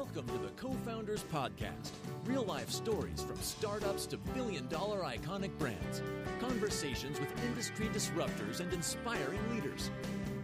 Welcome to the Co Founders Podcast real life stories from startups to billion dollar iconic brands, conversations with industry disruptors and inspiring leaders.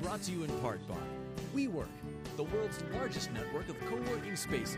Brought to you in part by WeWork, the world's largest network of co working spaces.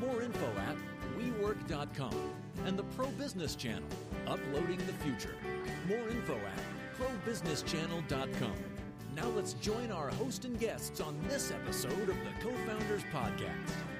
More info at WeWork.com and the Pro Business Channel, uploading the future. More info at ProBusinessChannel.com. Now let's join our host and guests on this episode of the Co Founders Podcast.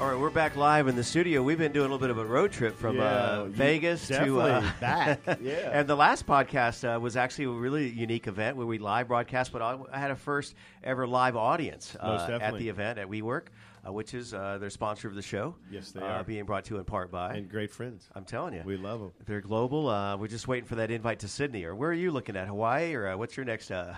All right, we're back live in the studio. We've been doing a little bit of a road trip from Yeah, uh, Vegas to uh, back. Yeah. and the last podcast uh, was actually a really unique event where we live broadcast, but I, I had a first ever live audience uh, at the event at WeWork, uh, which is uh, their sponsor of the show. Yes, they uh, are. being brought to you in part by. and great friends. I'm telling you, We love them. they're global. Uh, we're just waiting for that invite to Sydney. Or where are you looking at? Hawaii or uh, what's your next? Uh,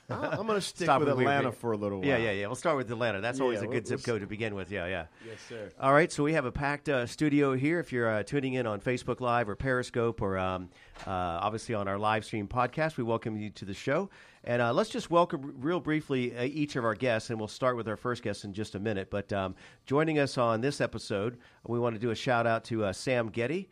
I'm going to stick stop with? Atlanta for a little while. Yeah, yeah, yeah. We'll start with Atlanta. That's always Yeah, a we'll- good zip we'll code to begin with. Yeah, yeah. Yes, sir. All right, so we have a packed uh, studio here. If you're uh, tuning in on Facebook Live or Periscope or um, uh, obviously on our live stream podcast, we welcome you to the show. And uh, let's just welcome real briefly uh, each of our guests, and we'll start with our first guest in just a minute. But um, joining us on this episode, we want to do a shout out to uh, Sam Getty.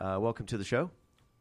Uh, welcome to the show.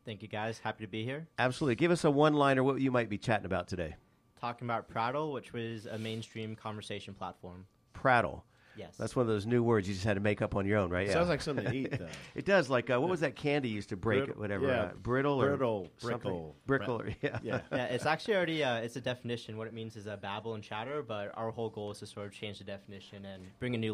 Thank you guys. Happy to be here. Absolutely. Give us a one liner what you might be chatting about today. Talking about Prattle, which was a mainstream conversation platform. Prattle. Yes. That's one of those new words you just had to make up on your own, right? Sounds like something to eat, though. It does. Like, uh, what was that candy used to break? Brittle- whatever. yeah, uh, brittle or brittle, something? brickle. Brickle. Or, yeah. Yeah. yeah, it's actually already uh, it's a definition. What it means is a babble and chatter, but our whole goal is to sort of change the definition and bring a new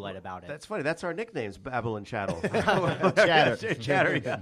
light about it. That's funny. That's our nicknames, Babble and Chattel. Chatter. Chatter. Yeah.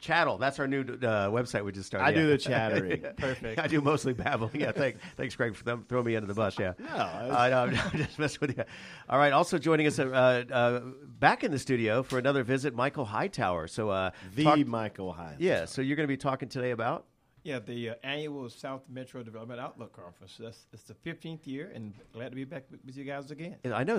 Chattel. That's our new uh, website we just started. I yeah. do the chattering. perfect. I do mostly babbling. Yeah, thanks, thanks, Greg, for them, throwing me under the bus. Yeah. No, I know. I'm just messing with you. All right. Also joining us uh, uh, back in the studio for another visit, Michael Hightower. So, uh, the talk- Michael Hightower. yeah. So you're going to be talking today about. Yeah, the uh, annual South Metro Development Outlook Conference. That's it's the 15th year, and glad to be back with, with you guys again. I know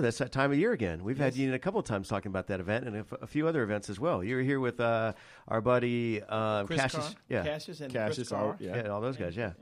that's that time of year again. We've had you in a couple of times talking about that event and a, f- a few other events as well. You were here with uh, our buddy uh, Chris Cassius, Carr, yeah, Cassius and Cassius, Chris Carr. oh, yeah, yeah. all those guys, yeah.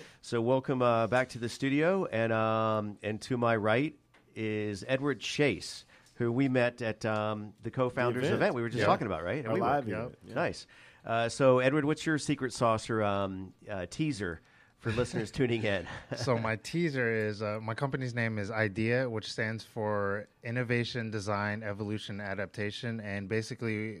So welcome uh, back to the studio, and um, and to my right is Edward Chase, who we met at um, the co-founders event. event. we were just Yeah. talking about, right? We live yeah. Nice. Uh, so Edward, what's your secret sauce or um, uh, teaser for listeners tuning in? so my teaser is uh, my company's name is IDEA, which stands for Innovation, Design, Evolution, Adaptation, and basically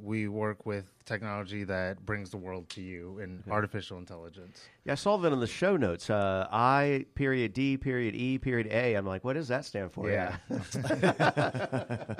we work with technology that brings the world to you in artificial intelligence. Yeah, I saw that in the show notes. Uh, I period D period E period A. I'm like, what does that stand for? Yeah.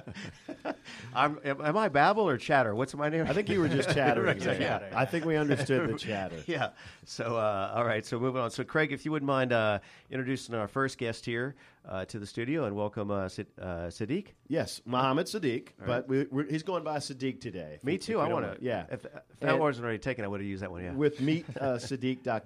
I'm, am, am I babble or chatter? What's my name? I think you were just chattering. Right, there. chatter. I think we understood the chatter. yeah. So, uh, all right. So, moving on. So, Craig, if you wouldn't mind uh, introducing our first guest here uh, to the studio and welcome uh, Sid, uh, Siddique. Yes, Muhammad Siddique, All but we, we're, he's going by Siddique today. Me we- too. I want to. Yeah. If, if that wasn't already taken, I would have used that one. Yeah. with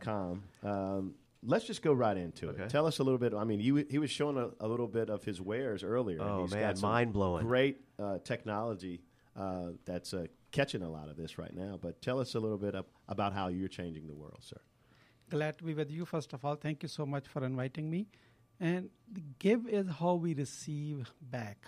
meetsiddique.com. Um, let's just go right into Okay. it. Tell us a little bit. I mean, you, he was showing a, a little bit of his wares earlier. Oh, He's man, got mind-blowing. Great uh, technology uh, that's uh, catching a lot of this right now. But tell us a little bit of, about how you're changing the world, sir. glad to be with you. First of all, thank you so much for inviting me. And the give is how we receive back.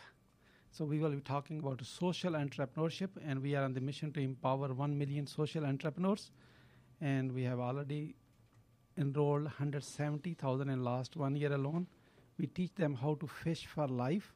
So we will be talking about social entrepreneurship, and we are on the mission to empower one million social entrepreneurs. And we have already enrolled 170,000 in last one year alone. We teach them how to fish for life.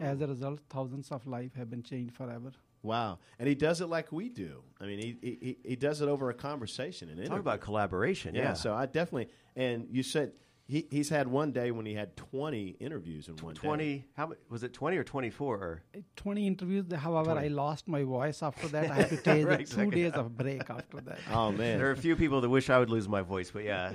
As a result, thousands of lives have been changed forever. Wow. And he does it like we do. I mean, he, he, he- he does it over a conversation. And Talk interview. about collaboration. yeah, Yeah. So I definitely, and you said he, he's had one day when he had 20 interviews in one day. 20, how was it 20 or 24? Or? 20 interviews. However, 20. I lost my voice after that. I had to take Right, two days of break after that. Oh, man. There are a few people that wish I would lose my voice, but yeah.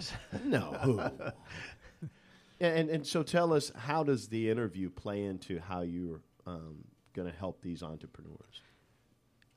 No. and and so tell us how does the interview play into how you're um, going to help these entrepreneurs?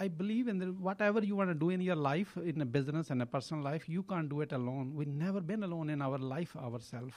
I believe in the, whatever you want to do in your life, in a business and a personal life, you can't do it alone. We've never been alone in our life ourselves.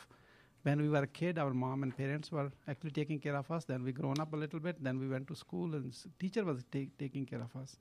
When we were a kid, our mom and parents were actually taking care of us. Then we grown up a little bit. Then we went to school, and teacher was take, taking care of us.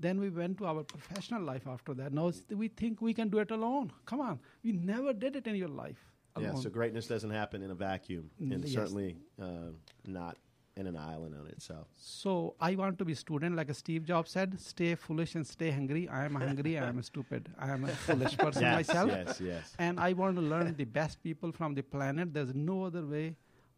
Then we went to our professional life after that. Now we think we can do it alone. Come on, we never did it in your life alone. Yeah, so greatness doesn't happen in a vacuum, and yes. certainly uh, not and an island on itself. So I want to be student, like a Steve Jobs said, stay foolish and stay hungry. I am hungry, I am stupid. I am a foolish person yes, myself. yes, yes. And I want to learn the best people from the planet. There's no other way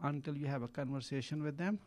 until you have a conversation with them.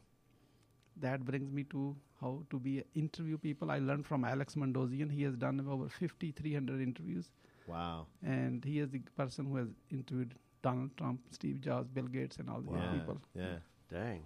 That brings me to how to be interview people. I learned from Alex Mandossian. He has done over 5,300 interviews. Wow. And he is the person who has interviewed Donald Trump, Steve Jobs, Bill Gates, and all these Yeah. people. Yeah. Dang.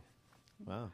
Wow.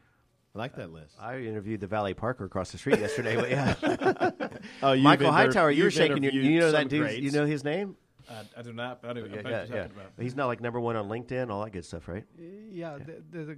I like that list. I interviewed the Valley Parker across the street yesterday. But yeah, Oh, you've Michael inter- Hightower, you were shaking your. You know that dude. You know his name? I, I do not. But I do. Yeah, yeah, yeah. about. He's not like number one on LinkedIn, all that good stuff, right? Uh, yeah, th- there's a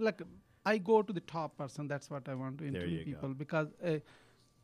like I go to the top person. That's what I want to interview you go. people because uh,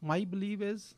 my belief is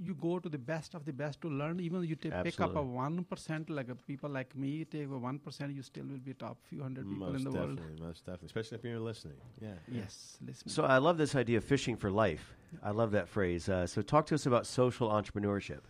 you go to the best of the best to learn. Even you ta- pick up a one percent, like a people like me, take a one percent, you still will be top few hundred people most in the definitely, world. most definitely, especially if you're listening. Yeah. Yes, listen. So I love this idea of fishing for life. I love that phrase. Uh, so talk to us about social entrepreneurship.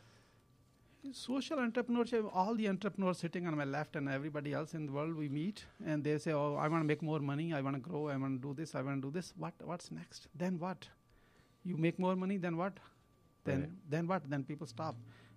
social entrepreneurship, all the entrepreneurs sitting on my left and everybody else in the world we meet and they say, Oh, I want to make more money, I want to grow, I want to do this, I want to do this. What what's next? Then what? You make more money, then what? Then Right. then what? Then people stop.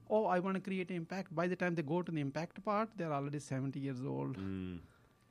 Oh, I want to create impact. By the time they go to the impact part, they're already 70 years old. Mm.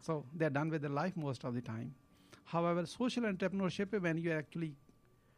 So they're done with their life most of the time. However, social entrepreneurship, when you're actually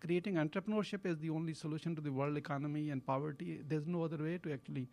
creating entrepreneurship, is the only solution to the world economy and poverty. There's no other way to actually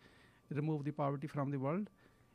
remove the poverty from the world.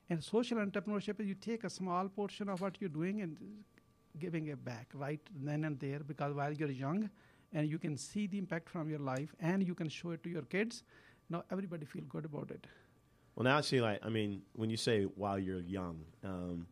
And social entrepreneurship is you take a small portion of what you're doing and giving it back right then and there because while you're young and you can see the impact from your life and you can show it to your kids, now everybody feel good about it. Well, now I see. Like, I mean, when you say while you're young, um,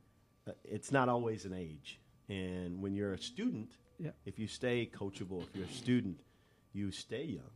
uh, it's not always an age. And when you're a student, Yeah. if you stay coachable, if you're a student, you stay young.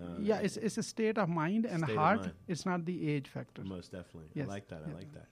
Uh, yeah, it's, it's a state of mind and heart. mind. It's not the age factor. most definitely. Yes. I like that. I Yeah. like that.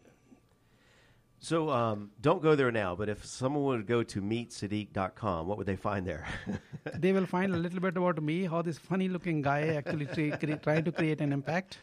So um, don't go there now, but if someone would go to meetsiddique.com, what would they find there? they will find a little bit about me, how this funny looking guy actually trying to create an impact.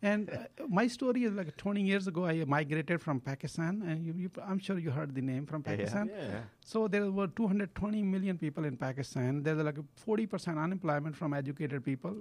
And uh, my story is like 20 years ago, I migrated from Pakistan, and you, you, I'm sure you heard the name from Yeah, yeah. Pakistan. Yeah. So there were 220 million people in Pakistan. There's like 40% unemployment from educated people.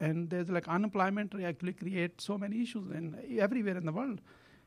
And there's like unemployment actually creates so many issues in everywhere in the world.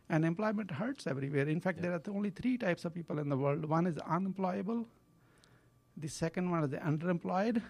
And employment hurts everywhere. In fact, there are only three types of people in the world. One is unemployable. The second one is the underemployed.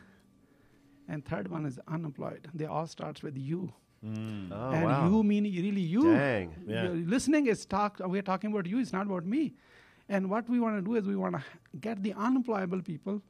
And third one is unemployed. They all starts with you. Mm. oh, and wow. you mean really you. Dang. Yeah. Listening is talk. We're talking about you. It's not about me. And what we want to do is we want to get the unemployable people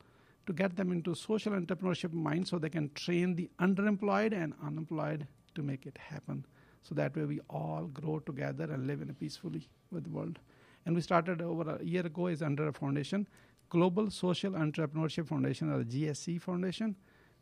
to get them into social entrepreneurship mind, so they can train the underemployed and unemployed to make it happen. So that way we all grow together and live in a peacefully with the world. And we started over a year ago is under a foundation, Global Social Entrepreneurship Foundation or GSC Foundation.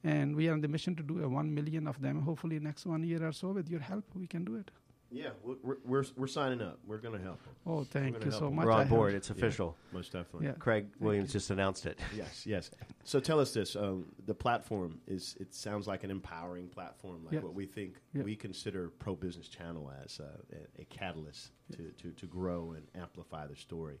And we are on the mission to do a one million of them. Hopefully, next one year or so, with your help, we can do it. Yeah, we're, we're, we're, we're signing up. We're going to help them. Oh, thank you so them. much. We're on board. It's official. Most definitely. Yeah. Craig Williams just announced it. Yes, yes. So tell us this: um, the platform is. It sounds like an empowering platform, like Yeah. what we think Yeah. we consider Pro Business Channel as a, a, a catalyst to, to, to grow and amplify the story.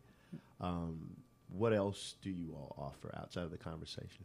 Um, what else do you all offer outside of the conversation?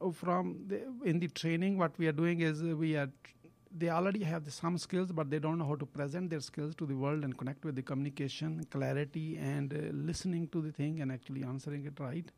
Oh, from the, in the training what we are doing is uh, we are tr- they already have the, some skills but they don't know how to present their skills to the world and connect with the communication clarity and uh, listening to the thing and actually answering it right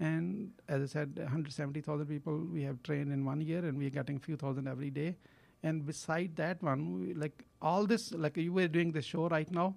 and as i said 170000 people we have trained in one year and we are getting few thousand every day and beside that one we, like all this like you were doing the show right now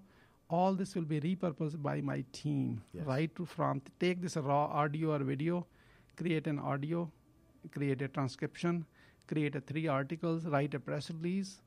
all this will be repurposed by my team Yes. right from take this raw audio or video create an audio, create a transcription, create a three articles, write a press release,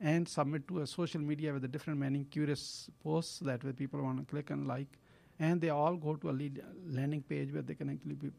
and submit to a social media with a different many curious posts that way people want to click and like. And they all go to a lead landing page where they can actually be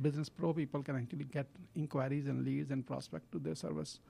business pro people can actually get inquiries and leads and prospect to their service.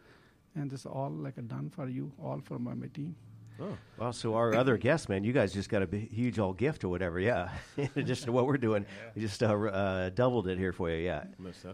And this all like a done for you, all for my, my team. Oh, Well, so our other guests, man, you guys just got a huge old gift or whatever. Yeah. In addition to what we're doing, we just uh, uh, doubled it here for you. Yeah.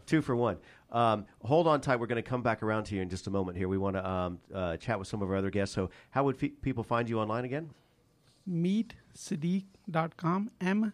Two for one. Um, hold on tight. We're going to come back around to you in just a moment here. We want to um, uh, chat with some of our other guests. So, how would fe- people find you online again? meetsiddique.com, M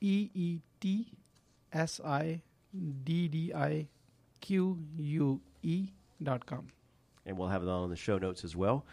E E T S I D D I Q U E dot com. and we'll have it all on the show notes as well.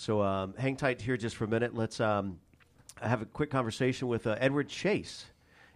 So um, hang tight here just for a minute. Let's um, have a quick conversation with uh, Edward Chase.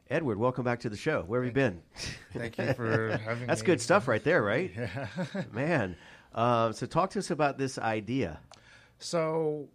Edward, welcome back to the show. Where have you been? Thank you for having me. That's me. good stuff right there, right? Yeah. Man. Um, so talk to us about this idea. So,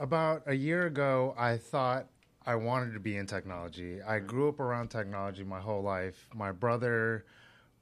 about a year ago, I thought I wanted to be in technology. I grew up around technology my whole life. My brother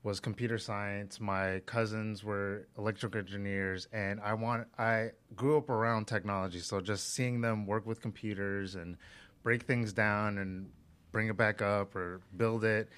was computer science. My cousins were electrical engineers, and I want I grew up around technology. So just seeing them work with computers and break things down and bring it back up or build it,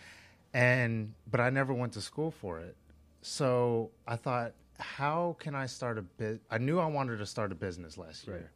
and but I never went to school for it. So I thought, how can I start a bit? I knew I wanted to start a business last year.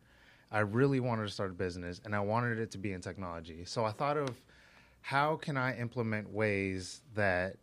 I really wanted to start a business, and I wanted it to be in technology. So I thought of how can I implement ways that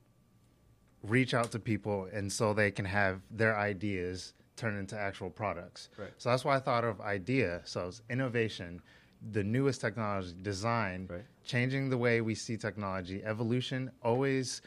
reach out to people and so they can have their ideas turn into actual products. Right. So that's why I thought of idea. So it's innovation, the newest technology, design, Right. changing the way we see technology, evolution, always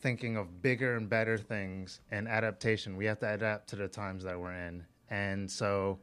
thinking of bigger and better things and adaptation. We have to adapt to the times that we're in. And so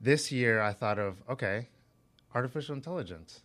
this year I thought of, okay, artificial intelligence.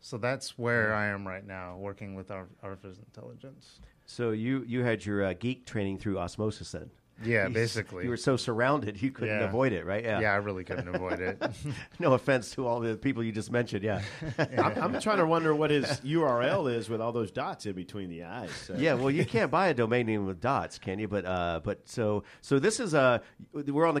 So that's where mm. I am right now, working with artificial intelligence. So you you had your uh, geek training through osmosis then. Yeah, You- basically. You were so surrounded you couldn't Yeah. avoid it, right? yeah. Yeah, I really couldn't avoid it. no offense to all the people you just mentioned. Yeah. I'm, I'm trying to wonder what his URL is with all those dots in between the eyes. So. yeah, well, you can't buy a domain name with dots, can you? But uh, but so so this is a we're on the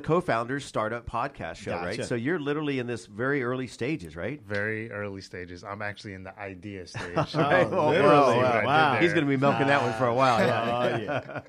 co-founders startup podcast show, right? So you're literally in this very early stages, right? Very early stages. I'm actually in the idea stage. Right. Oh, Oh, literally. wow. Wow. He's going to be milking that one for a while. Yeah.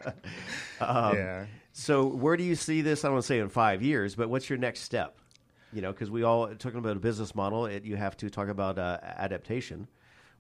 Oh, yeah. yeah. So where do you see this? I don't want to say in five years, but what's your next step? You know, because we all talking about a business model, it, you have to talk about uh, adaptation.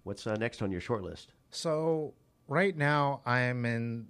What's uh, next on your short list? So right now I am in.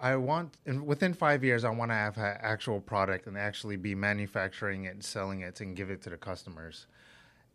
I want in, within five years I want to have an actual product and actually be manufacturing it, and selling it, and give it to the customers.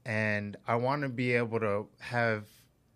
And I want to be able to have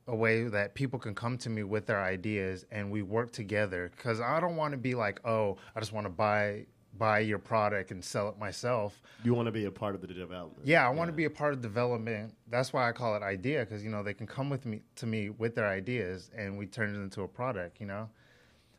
a way that people can come to me with their ideas and we work together. Because I don't want to be like, oh, I just want to buy buy your product and sell it myself. You want to be a part of the development. Yeah, I want to be a part of development. That's why I call it idea because you know they can come with me to me with their ideas and we turn it into a product. You know,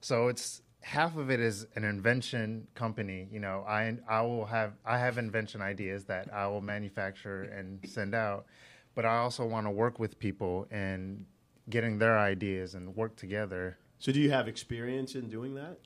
so it's half of it is an invention company. You know, I I will have I have invention ideas that I will manufacture and send out, but I also want to work with people and getting their ideas and work together. So, do you have experience in doing that?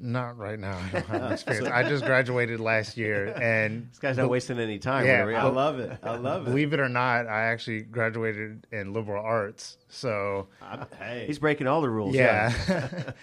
Not right now. I don't have experience. I just graduated last year, and This guy's not wasting any time. Yeah, whatever, I love it. I love it. Believe it or not, I actually graduated in liberal arts. So I'm, hey, He's breaking all the rules. yeah,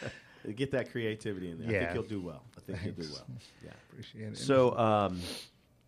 get that creativity in there. I Yeah. think you'll do well. I think you'll do well. Yeah. appreciate it. So, um,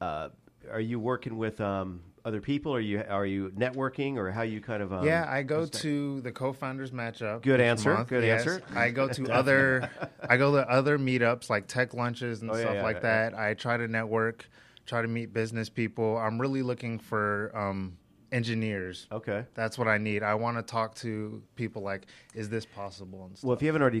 uh, are you working with um, other people? Are you are you networking, or how you kind of? Um, yeah, I go to the co-founders matchup. Good answer, month. good Yes. answer. I go to other, I go to other meetups like tech lunches and Oh, stuff yeah, like yeah, that. I try to network, try to meet business people. I'm really looking for um, engineers. Okay. That's what I need. I want to talk to people like, is this possible? And stuff. Well, if you haven't already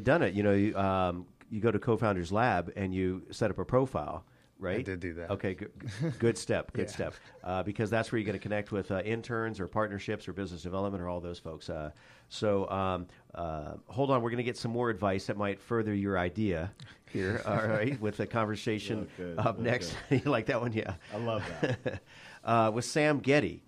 done it, you know, you, um, you go to Co-Founders Lab and you set up a profile, right? did do that. Okay, good, good step, good Yeah. step. Uh, because that's where you're going to connect with uh, interns or partnerships or business development or all those folks. Uh, so um, uh, hold on, we're going to get some more advice that might further your idea here. all right, with the conversation Look good, up look next. you like that one? Yeah. I love that. uh, with Sam Getty.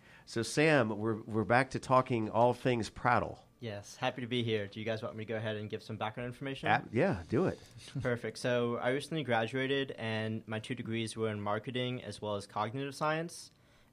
So Sam, we're we're back to talking all things Prattle. Yes, happy to be here. Do you guys want me to go ahead and give some background information? At- yeah, do it. Perfect. So I recently graduated, and my two degrees were in marketing as well as cognitive science.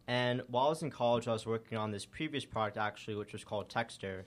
And while I was in college, I was working on this previous product actually, which was called Texter.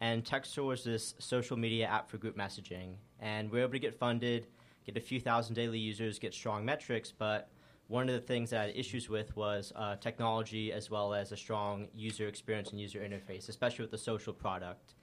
And Texter was this social media app for group messaging. And we were able to get funded, get a few thousand daily users, get strong metrics. But one of the things that I had issues with was uh, technology as well as a strong user experience and user interface, especially with the social product.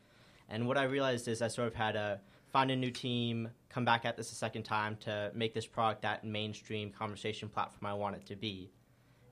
And what I realized is I sort of had to find a new team, come back at this a second time to make this product that mainstream conversation platform I want it to be.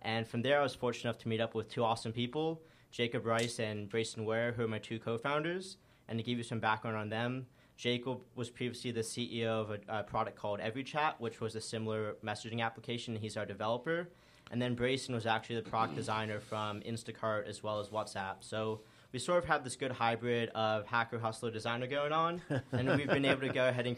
And from there, I was fortunate enough to meet up with two awesome people, Jacob Rice and Brayson Ware, who are my two co-founders. And to give you some background on them, Jacob was previously the CEO of a, a product called EveryChat, which was a similar messaging application. He's our developer. And then Brayson was actually the product mm-hmm. designer from Instacart as well as WhatsApp. So we sort of have this good hybrid of hacker, hustler, designer going on, and we've been able to go ahead and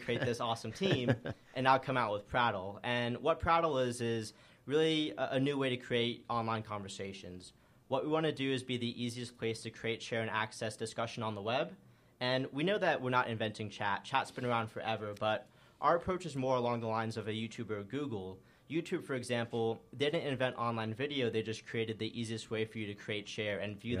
create this awesome team, and now come out with Prattle. And what Prattle is is really a, a new way to create online conversations. What we want to do is be the easiest place to create, share, and access discussion on the web. And we know that we're not inventing chat. Chat's been around forever, but our approach is more along the lines of a YouTuber or Google. YouTube, for example, they didn't invent online video, they just created the easiest way for you to create, share, and view Yeah.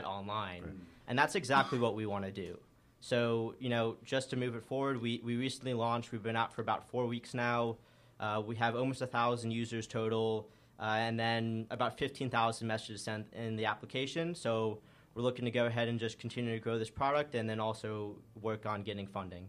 that online. And that's exactly what we want to do. So, you know, just to move it forward, we, we recently launched, we've been out for about four weeks now. Uh, we have almost a thousand users total, uh, and then about 15,000 messages sent in the application. So we're looking to go ahead and just continue to grow this product and then also work on getting funding.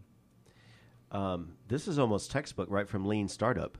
Um, this is almost textbook, right from Lean Startup,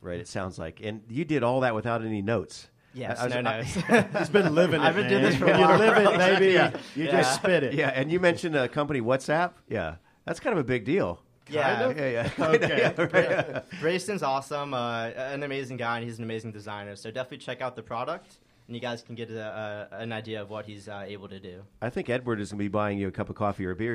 right? It sounds like, and you did all that without any notes. Yes, I- I was- no, no. I- He's been living it. I've been doing this for a while. you live it, baby. Yeah. You Yeah. just spit it. Yeah, and you mentioned a company WhatsApp. Yeah, that's kind of a big deal. Yeah. yeah, yeah. Okay. Yeah, right. Brayson's awesome, uh, an amazing guy, and he's an amazing designer. So definitely check out the product, and you guys can get a, a, an idea of what he's uh, able to do. I think Edward is going to be buying you a cup of coffee or a beer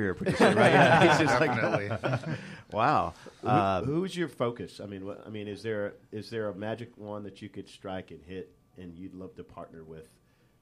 here pretty soon, right? He's just like, Definitely. wow. Who- Uh, who's your focus? I mean, what, I mean, is there is there a magic one that you could strike and hit, and you'd love to partner with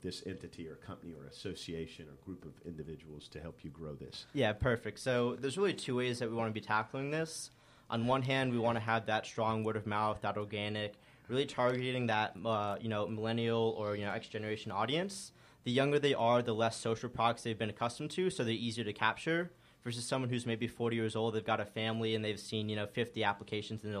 this entity or company or association or group of individuals to help you grow this? Yeah, perfect. So there's really two ways that we want to be tackling this. On one hand, we want to have that strong word of mouth, that organic, really targeting that uh, you know millennial or you know X generation audience. The younger they are, the less social products they've been accustomed to, so they're easier to capture. Versus someone who's maybe 40 years old, they've got a family and they've seen you know 50 applications in their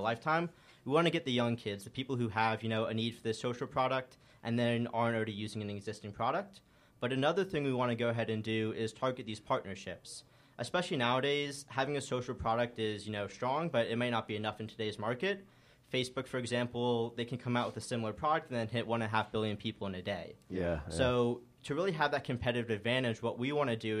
lifetime. We want to get the young kids, the people who have you know a need for this social product and then aren't already using an existing product. But another thing we want to go ahead and do is target these partnerships. Especially nowadays, having a social product is, you know, strong, but it may not be enough in today's market. Facebook, for example, they can come out with a similar product and then hit one and a half billion people in a day. yeah. yeah. So to really have that competitive advantage, what we want to do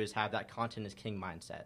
is have that content is king mindset.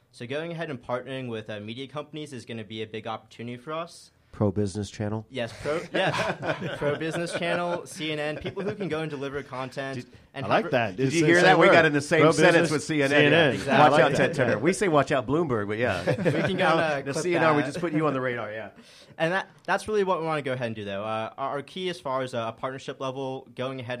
So going ahead and partnering with uh, media companies is going to be a big opportunity for us. Pro business channel. Yes, pro yes, pro business channel, CNN, people who can go and deliver content. and I like that. Did It's you hear same that? We got in the same Pro sentence business, with CNN. CNN. yeah. Exactly. Watch I out, like Ted that. Turner. We say watch out, Bloomberg, but yeah. We can go and, uh, the clip CNR, we just put you on the radar. Yeah. And that, that's really what we want to go ahead and do, though. Uh, our, our key as far as a partnership level, going ahead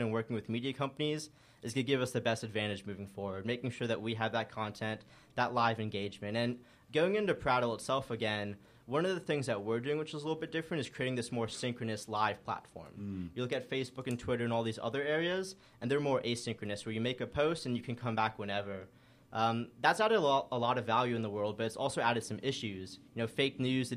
and working with media companies, is going to give us the best advantage moving forward, making sure that we have that content, that live engagement. And going into Prattle itself again, one of the things that we're doing, which is a little bit different, is creating this more synchronous live platform. You look at Facebook and Twitter and all these other areas, and they're more asynchronous, where you make a post and you can come back whenever. Um, that's added a lot, a lot of value in the world, but it's also added some issues. You know, fake news, the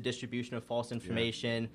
distribution of false information.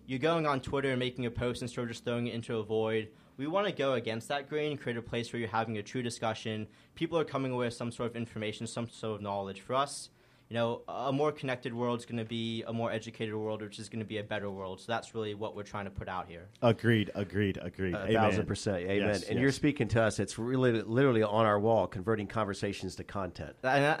You're going on Twitter and making a post instead of just throwing it into a void. We want to go against that grain and create a place where you're having a true discussion. People are coming away with some sort of information, some sort of knowledge. For us, you know, a more connected world is going to be a more educated world, which is going to be a better world. So that's really what we're trying to put out here. Agreed. Agreed. Agreed. A Amen. thousand percent, amen. Yes, and yes. you're speaking to us. It's really, literally on our wall, converting conversations to content. And, that,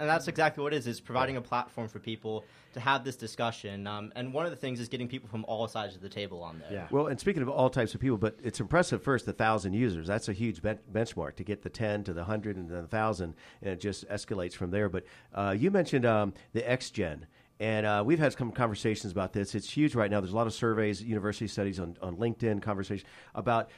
and that's exactly what it is. Is providing a platform for people to have this discussion. Um, and one of the things is getting people from all sides of the table on there. Yeah. Well, and speaking of all types of people, but it's impressive. First, the thousand users. That's a huge ben- benchmark to get the ten to the hundred and the thousand, and it just escalates from there. But uh, you mentioned um, the X Gen. And uh, we've had some conversations about this. It's huge right now. There's a lot of surveys, university studies on, on LinkedIn, conversation about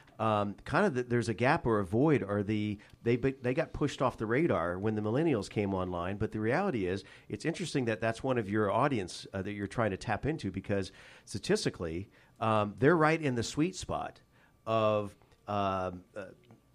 um, kind of the, there's a gap or a void, or the they they got pushed off the radar when the millennials came online. But the reality is, it's interesting that that's one of your audience uh, that you're trying to tap into because statistically, um, they're right in the sweet spot of. Um, uh,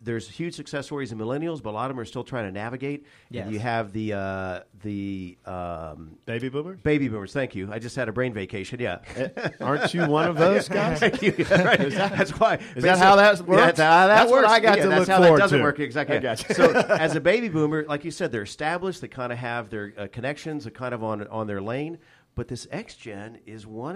there's huge success stories in millennials, but a lot of them are still trying to navigate. Yes. And you have the uh, the um, Baby boomers? baby boomers. Thank you. I just had a brain vacation. Yeah. Eh, Aren't you one of those guys? Thank you. Right. that's why. is that how that works? Yeah, that's how that That's what works. I got Yeah, to that's look how forward that doesn't to. work exactly. I got you. so, as a baby boomer, like you said, they're established. They kind of have their uh, connections, are kind of on on their lane. But this X Gen is one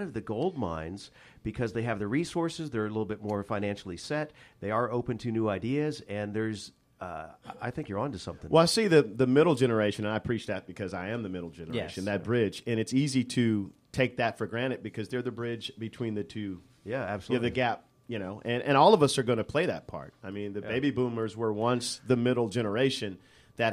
of the gold mines because they have the resources. They're a little bit more financially set. They are open to new ideas, and there's uh, I think you're onto something. Well, I see the the middle generation, and I preach that because I am the middle generation. Yes. That bridge, and it's easy to take that for granted because they're the bridge between the two. yeah, You have the gap, you know, and, and all of us are going to play that part. I mean, the Yeah. baby boomers were once the middle generation that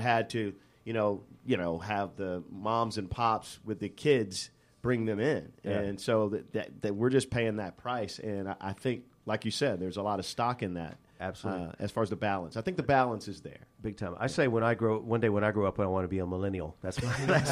had to, you know, you know, have the moms and pops with the kids bring them in, Yeah. and so that, that that we're just paying that price. And I, I think, like you said, there's a lot of stock in that. Absolutely. uh, as far as the balance, I think the balance is there. Big time. I say when I grow one day when I grow up, I want to be a millennial. That's my, that's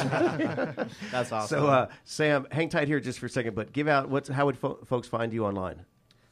That's awesome. so. Uh, Sam, hang tight here just for a second, but give out what's how would fo- folks find you online?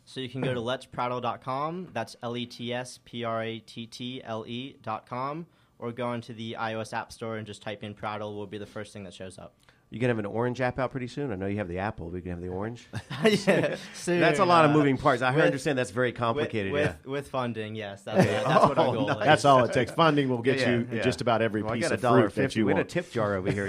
So you can go to letsprattle.com. That's L E T S P R A T T L E dot com, or go into the iOS App Store and just type in Prattle. Will be the first thing that shows up. You gonna have an orange app out pretty soon. I know you have the Apple. We can have the orange. yeah, soon, That's a lot of uh, moving parts. I with- understand that's very complicated. with, yeah. with funding, yes, that's, that's what our Oh, goal nice. is. That's all it takes. Funding will get Yeah, you yeah. just about every Well, piece of dollar fruit that fifty. you We got a tip jar over here.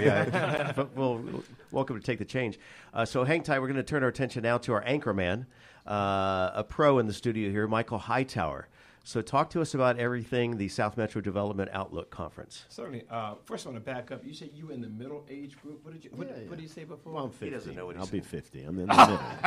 Yeah, but we'll, welcome to take the change. Uh, so hang tight. We're going to turn our attention now to our anchor man, uh, a pro in the studio here, Michael Hightower. So talk to us about everything the South Metro Development Outlook Conference. Certainly. Uh, first, I want to back up. You said you were in the middle age group. What did you? What, Yeah, what did you say before? Well, I'm 50. He doesn't know what he's I'll be 50. I'm in the middle.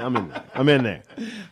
I'm in there. I'm in there.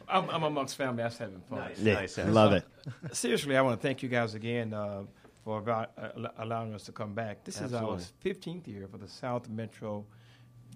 I'm, I'm amongst family. That's having fun. Yeah, Nice. love it. Seriously, I want to thank you guys again uh, for about, uh, allowing us to come back. This is our 15th year for the South Metro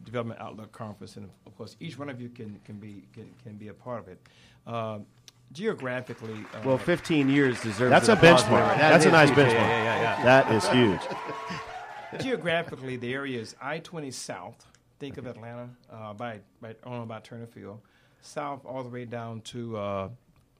Development Outlook Conference, and of course, each one of you can can be can, can be a part of it. Um geographically, uh, Well, 15 years deserves. That's an a benchmark. for. That That's a nice huge. benchmark. Yeah, yeah, yeah, yeah. That is huge. geographically, the area is I-20 South. Think of Atlanta uh, by by on about Turner Field, south all the way down to uh,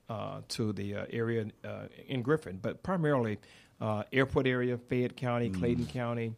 uh, to the uh, area uh, in Griffin, but primarily uh, airport area, Fayette County, Clayton County,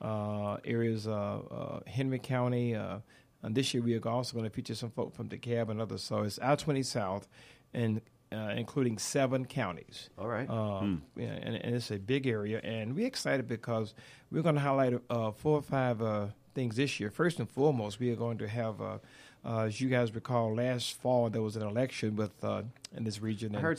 uh, areas uh, uh, Henry County. Uh, and this year we are also going to feature some folk from DeKalb and others. So it's I-20 South, and uh, including seven counties. All right. Um, yeah, and, and it's a big area, and we're excited because we're going to highlight uh, four or five uh, things this year. First and foremost, we are going to have, uh, uh, as you guys recall, last fall there was an election with uh, in this region. I and- heard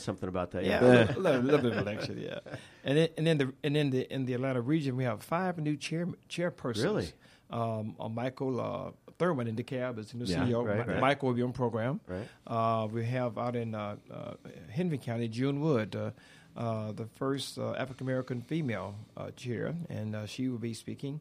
something about that. yeah, Yeah. a little, little, bit of election, yeah. And then, and then the and then the in the Atlanta region, we have five new chair chairpersons. Really? Um, Michael uh, Thurmond in DeKalb is the new Yeah, CEO. right, Mi- right. Michael will be on program. Right. Uh, we have out in uh, uh, Henry County, June Wood, uh, uh, the first uh, African American female uh, chair, and uh, she will be speaking.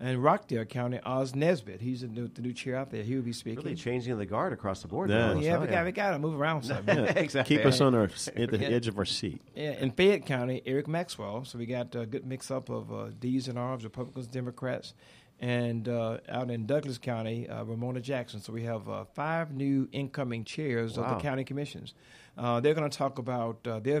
And Rockdale County, Oz Nesbitt, he's the new, the new chair out there. He will be speaking. Really changing the guard across the board. Yeah. yeah, huh? we got we got to move around some. yeah. exactly. Keep us on our at the Yeah. edge of our seat. Yeah, in Fayette County, Eric Maxwell. So we got a good mix up of uh, D's and R's, Republicans, Democrats. And uh, out in Douglas County, uh, Ramona Jackson. So we have uh, five new incoming chairs of the county commissions. Uh, they're going to talk about uh, their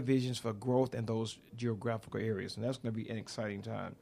visions for growth in those geographical areas, and that's going to be an exciting time.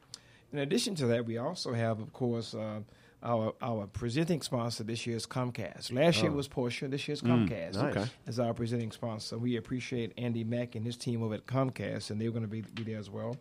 In addition to that, we also have, of course, uh, our our presenting sponsor this year is Comcast. Last year Oh. was Porsche. This year is Comcast nice. As our presenting sponsor. We appreciate Andy Mack and his team over at Comcast, and they're going to be, be there as well.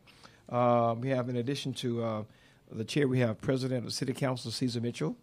Uh, we have, in addition to uh, the chair, we have President of City Council, Caesar Mitchell,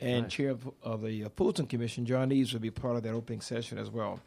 and Nice. Chair of, of the uh, Fulton Commission, John Eaves, will be part of that opening session as well.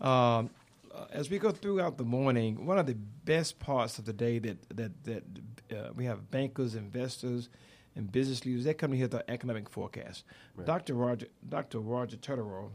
Um, uh, as we go throughout the morning, one of the best parts of the day that that that uh, we have bankers, investors, and business leaders. They come here to hear the economic forecast. Right. Dr. Roger Dr. Roger Tutterow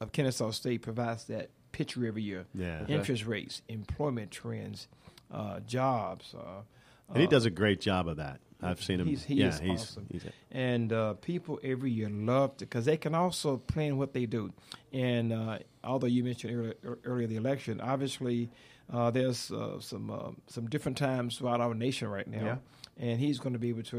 of Kennesaw State provides that picture every year. Yeah. Okay. Interest rates, employment trends, uh, jobs. Uh, And he uh, does a great job of that. I've seen him. He's- he yeah, is he's, awesome. he's and uh, people every year love it because they can also plan what they do. And uh, although you mentioned earlier, earlier the election, obviously uh, there's uh, some uh, some different times throughout our nation right now. Yeah. And he's going to be able to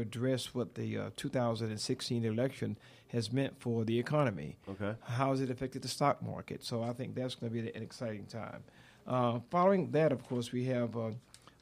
address what the uh, 2016 election has meant for the economy. Okay. How has it affected the stock market? So I think that's going to be an exciting time. Uh, following that, of course, we have,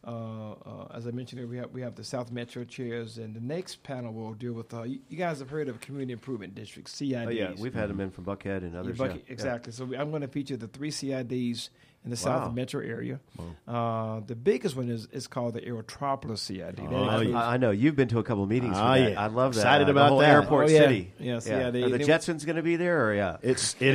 as I mentioned, earlier, we have we have the South Metro chairs, and the next panel will deal with. Uh, you, you guys have heard of community improvement districts, CIDs. Oh yeah, we've had them in from Buckhead and Yeah, others. Yeah. exactly. So we, I'm going to feature the three CIDs in the Wow. South Metro area. Uh, the biggest one is is called the Aerotropolis CID. That Oh, yeah. I, I know you've been to a couple of meetings. Oh, yeah. I love that. Excited Uh, about the whole that. airport Oh, yeah. city. Yes, yeah. yeah, they- Are the they- Jetsons going to be there, or yeah? It's it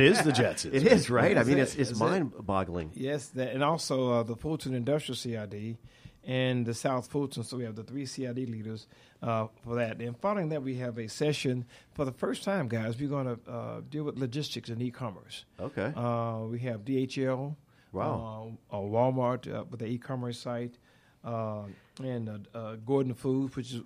is the Jetsons. It is right. I mean, it's it's mind-boggling. Yes, that, and also uh, the Fulton Industrial CID and the South Fulton. So we have the three CID leaders uh, for that. And following that, we have a session for the first time, guys. We're going to uh, deal with logistics and e-commerce. Okay. Uh, we have DHL, Wow. uh, Walmart uh, with the e-commerce site, uh, and uh, uh, Gordon Foods, which is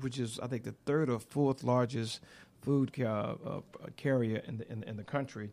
which is I think the third or fourth largest food ca- uh, carrier in the in, in the country,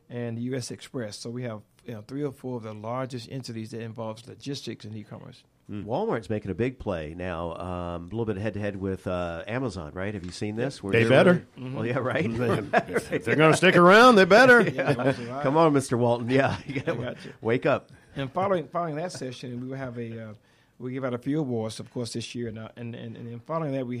and U.S. Express. So we have you know, three or four of the largest entities that involves logistics and e-commerce. Walmart's making a big play now, um, a little bit head to head with uh, Amazon, right? Have you seen this? Where They they're better. really- Well, yeah, right. if they're going to stick around, they better. Come on, Mr. Walton. Yeah, you gotta got you. wake up. And following following that session, we will have a uh, we give out a few awards, of course, this year. And uh, and, and, and then following that, we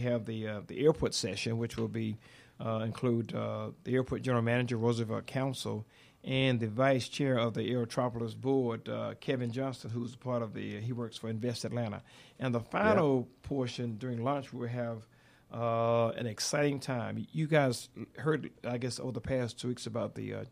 have the uh, the airport session, which will be uh, include uh, the airport general manager, Roosevelt Council, and the vice chair of the Aerotropolis board, uh, Kevin Johnston, who's part of the he works for Invest Atlanta. And the final portion during lunch, we will have. Uh, an exciting time. You guys heard, I guess, over the past two weeks about the uh,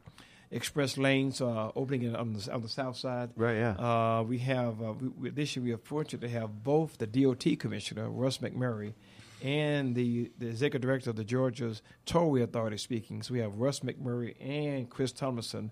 express lanes uh, opening on, the, on the south side. Right, yeah. Uh, we have uh, we, we, this year we are fortunate to have both the DOT commissioner Russ McMurray and the the executive director of the Georgia's Tollway Authority speaking. So we have Russ McMurray and Chris Thomason,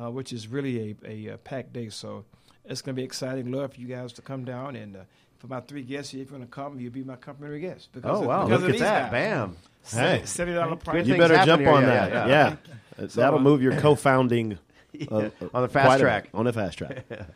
uh, which is really a, a, uh packed day. So it's going to be exciting. Love for you guys to come down and. Uh, for my three guests, if you're going to come, you'll be my complimentary guest. Oh of- wow! because Look of at that! guys. Bam! Hey. Seventy dollar Good price. You better jump on yeah, that. yeah, Yeah, yeah. that'll move your co-founding uh, On the fast quite a- track. on the fast track.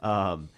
Um,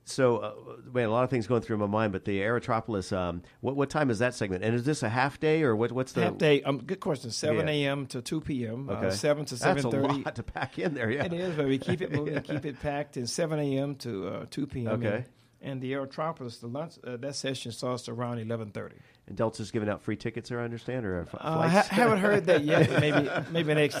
so, uh, man, a lot of things going through my mind. But the Aerotropolis, um, what what time is that segment? And is this a half day or what? What's the Half day. Um, good question. Seven Yeah. a.m. to two p.m. Okay, Uh, Seven to seven thirty. That's a lot to pack in there. Yeah, It is, but we keep it moving, keep it packed, and 7 a.m. to uh, 2 p.m. Okay. And, and the Aerotropolis, the lunch, uh, that session starts around 11:30. And Delta's giving out free tickets there, I understand, or Uh, I ha- haven't heard that yet. Maybe maybe next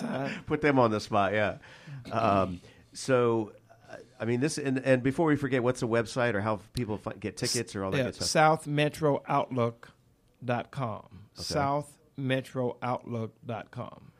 time. Put them on the spot. Yeah. Um, so, uh, I mean, this and, and before we forget, what's the website or how people fi- get tickets or all that Yeah, good stuff? SouthMetroOutlook.com. SouthMetroOutlook.com.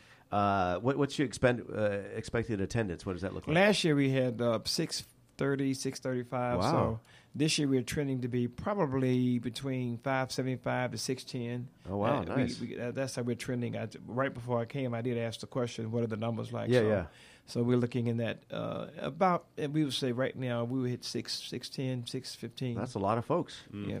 Uh, what, what's your expend, uh, expected attendance? What does that look like? Last year we had uh, 630, 635. Wow. So this year we're trending to be probably between 575 to 610. Oh, wow, Uh, we- nice. we- uh, that's how we're trending. I, right before I came, I did ask the question, what are the numbers like? Yeah, so, yeah. So we're looking in that uh, about, and we would say right now we would hit 6, 610, 615. That's a lot of folks. yeah.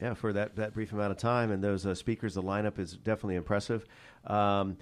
Yeah, for that, that brief amount of time, and those uh, speakers, the lineup is definitely impressive. Um,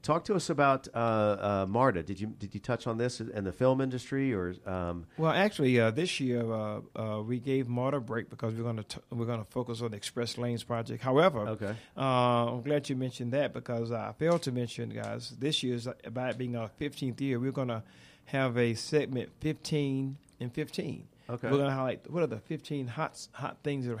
talk to us about uh, uh, MARTA. Did you did you touch on this in the film industry, or um, Well, actually, uh, this year uh, uh, we gave MARTA a break because we're going to we're going to focus on the Express Lanes project. However, Okay. uh, I'm glad you mentioned that because I failed to mention, guys, this year's about being our 15th year. We're going to have a segment 15 and 15. Okay. We're going to highlight what are the 15 hot hot things that have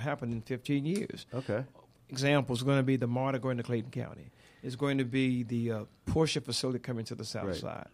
happened in 15 years. okay, Examples going to be the MARTA going to Clayton County. It's going to be the uh, Porsche facility coming to the south Right. side.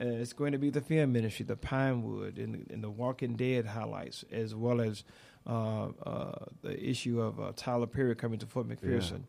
Uh, it's going to be the film ministry, the Pinewood, and, and the Walking Dead highlights, as well as uh, uh, the issue of uh, Tyler Perry coming to Fort McPherson.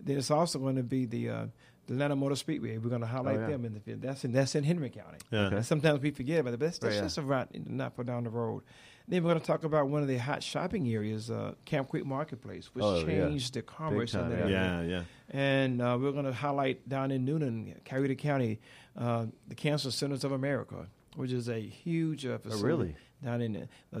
Then it's also going to be the uh, the Atlanta Motor Speedway. We're going to highlight Oh, yeah. them in the film. That's in that's in Henry County. Yeah. Okay. Sometimes we forget about it, but that's, Right, that's yeah. just a right not far down the road. Then we're going to talk about one of the hot shopping areas, uh, Camp Creek Marketplace, which Oh, yeah. changed the commerce time, in that yeah. area. Yeah, yeah. And uh, we're going to highlight down in Newnan, Coweta County, uh, the Cancer Centers of America, which is a huge uh, facility Oh, really? down in there. Uh,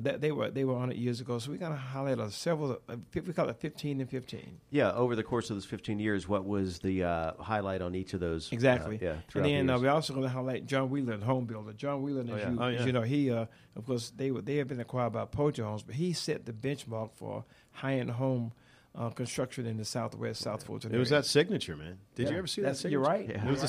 that, they were they were on it years ago, so we're going to highlight uh, several. Uh, we call it fifteen and fifteen. yeah. Over the course of those 15 years, what was the uh, highlight on each of those? uh, Exactly. yeah. And throughout the uh, we're also going to highlight John Wheeler, the home builder. John Wheeler, as, Oh, yeah. you, Oh, as you know, he uh, of course they were they have been acquired by Pulte Homes, but he set the benchmark for high end home uh, construction in the Southwest South Fulton. It was area. that signature, man. Did Yeah. you ever see That's- that? you're signature? right. It was the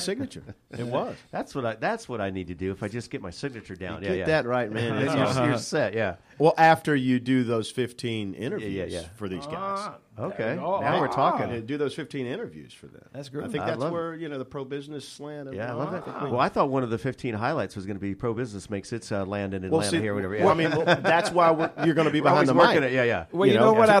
signature. It was. That's what I. That's what I need to do. If I just get my signature down, You yeah, get yeah. that right, man. you're, you're set. Yeah. well, after you do those 15 interviews yeah, yeah. for these guys. Okay, Oh, now we're ah. talking. And do those 15 interviews for them. That's great. I think I that's love where you know the pro business slant. Yeah, I love that. think we- Well, I thought one of the 15 highlights was going to be pro business makes its uh, land in Atlanta Well, see, here, whatever. well, I mean, well, that's why we're, you're going to be behind the working mic. it. Yeah, yeah. Well, you, know, what I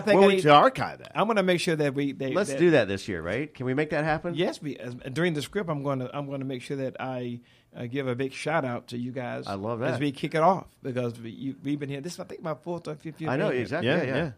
think Well, I we need- should archive that. I'm going to make sure that we. They, Let's that- do that this year, right? Can we make that happen? Yes, we, as, during the script, I'm going to I'm going to make sure that I uh, give a big shout out to you guys. I love that as that. we kick it off because we, you, we've been here. This is I think my fourth or fifth year. I know being here. exactly. Yeah, Yeah, yeah. yeah.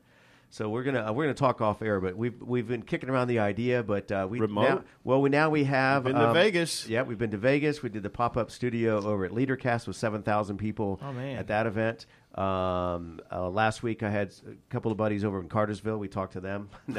So we're gonna uh, we're gonna talk off air, but we've we've been kicking around the idea, but uh, we Remote? now well we now we have Been to um, Vegas. Yeah, we've been to Vegas. We did the pop up studio over at LeaderCast with seven thousand people Oh, at that event. Um, uh, last week I had a couple of buddies over in Cartersville. We talked to them. I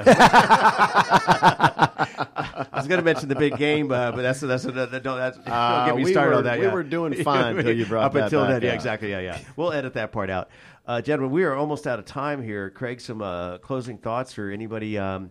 was going to mention the big game, uh, but that's that's, that's, that's, that's don't Uh, get me we started were- on that. we yeah. were doing fine till you brought up that until back, then. Yeah, yeah. exactly. Yeah, yeah. We'll edit that part out. Uh, gentlemen, we are almost out of time here. Craig, some uh, closing thoughts or anybody um,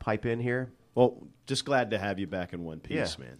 pipe in here? Well, just glad to have you back in one piece, Yeah. man.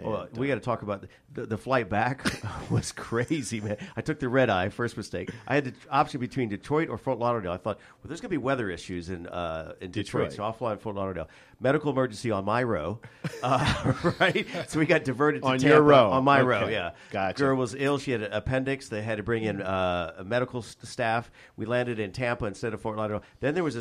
Well, And, we uh, got to talk about the, the, the flight back was crazy, man. I took the red eye, first mistake. I had the option between Detroit or Fort Lauderdale. I thought, well, there's going to be weather issues in uh, in Detroit, Detroit. so I'll fly in Fort Lauderdale. Medical emergency on my row, uh, right? So we got diverted to On Tampa, your row. on my Okay. row. Yeah, Gotcha. Girl was ill. She had an appendix. They had to bring in uh, medical s- staff. We landed in Tampa instead of Fort Lauderdale. Then there was a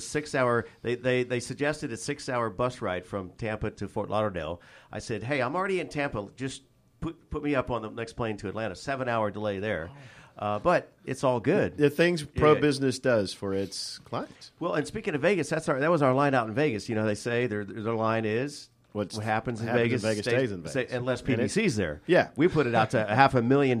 six-hour. They, they they suggested a six-hour bus ride from Tampa to Fort Lauderdale. I said, "Hey, I'm already in Tampa. Just put put me up on the next plane to Atlanta. Seven-hour delay there." Uh, but it's all good. the things pro business does for its clients. Well, and speaking of Vegas, that's our that was our line out in Vegas. You know, they say their their line is What's- what happens in happens in Vegas, Vegas stays in say- Vegas. unless And it- PBC's there. Yeah. we put it out to half a million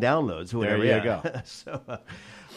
downloads. or There Whatever. you yeah. go. so, uh,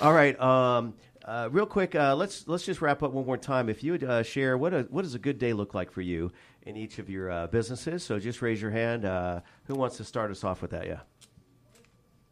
all right. Um, uh, real quick, uh, let's let's just wrap up one more time. If you would uh, share what a, what does a good day look like for you in each of your uh, businesses? So just raise your hand. Uh, who wants to start us off with that? Yeah.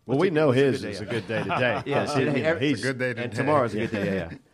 Well, What's we a know his is a good day today. Yeah, you know, he's- a good day today. and today. tomorrow's a good day. Yeah. yeah.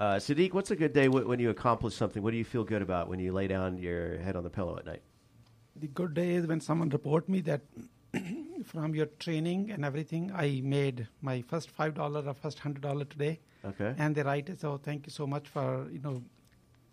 Uh, Siddique, what's a good day when you accomplish something? What do you feel good about when you lay down your head on the pillow at night? The good day is when someone report me that from your training and everything, I made my first five dollar or first hundred dollar today, Okay. and they write it. So thank you so much for you know,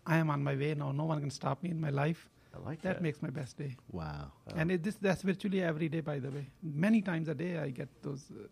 I am on my way now. No one can stop me in my life. I like That that. makes my best day. Wow. And it, this that's virtually every day, by the way. Many times a day, I get those. Uh,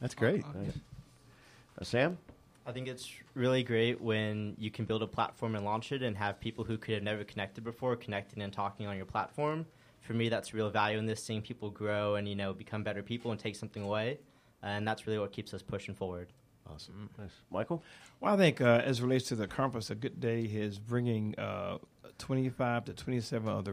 That's great. Uh, Sam? I think it's really great when you can build a platform and launch it and have people who could have never connected before connecting and talking on your platform. For me, that's real value in this, seeing people grow and, you know, become better people and take something away. And that's really what keeps us pushing forward. Awesome. Nice. Michael? Well, I think uh, as it relates to the conference, a good day is bringing uh, 25 to 27 of the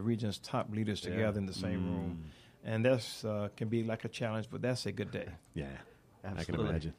region's top leaders Yeah. together in the same room, and that's uh, can be like a challenge, but that's a good day. Yeah, I can imagine.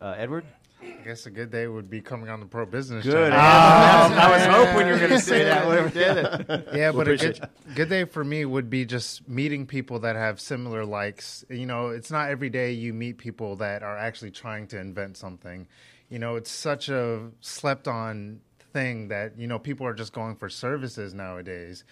Uh, Edward? I guess a good day would be coming on the pro business. Good. channel. I was hoping you were going to say that. Whatever. did it. Yeah, but a appreciate good, good day for me would be just meeting people that have similar likes. You know, it's not every day you meet people that are actually trying to invent something. You know, it's such a slept on thing that, you know, people are just going for services nowadays.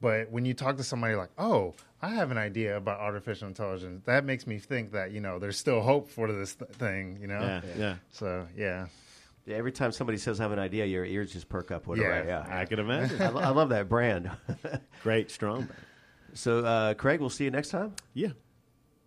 But when you talk to somebody like, oh, I have an idea about artificial intelligence, that makes me think that, you know, there's still hope for this th- thing, you know? Yeah, yeah. So, yeah. Yeah, every time somebody says I have an idea, your ears just perk up. Whatever. Yeah. Yeah. I can imagine. I, lo- I love that brand. Great, strong. so, uh, Craig, we'll see you next time. Yeah.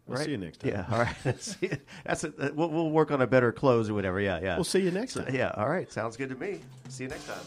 We'll Right? see you next time. Yeah. All right. See you- That's a, uh, we'll, we'll work on a better close or whatever. Yeah. Yeah. We'll see you next time. yeah. All right. Sounds good to me. See you next time.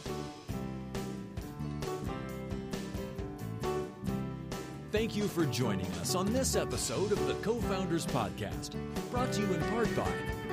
Thank you for joining us on this episode of the Co-Founders Podcast, brought to you in part by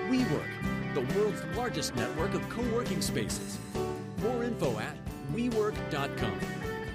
WeWork, the world's largest network of co-working spaces. More info at WeWork.com.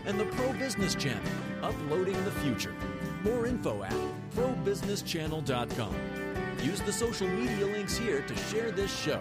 And the Pro Business Channel, uploading the future. More info at ProBusinessChannel.com. Use the social media links here to share this show.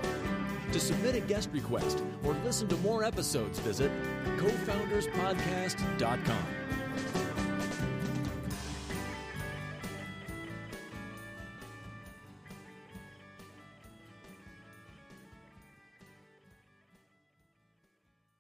To submit a guest request or listen to more episodes, visit cofounderspodcast.com.